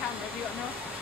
camera, have you got enough?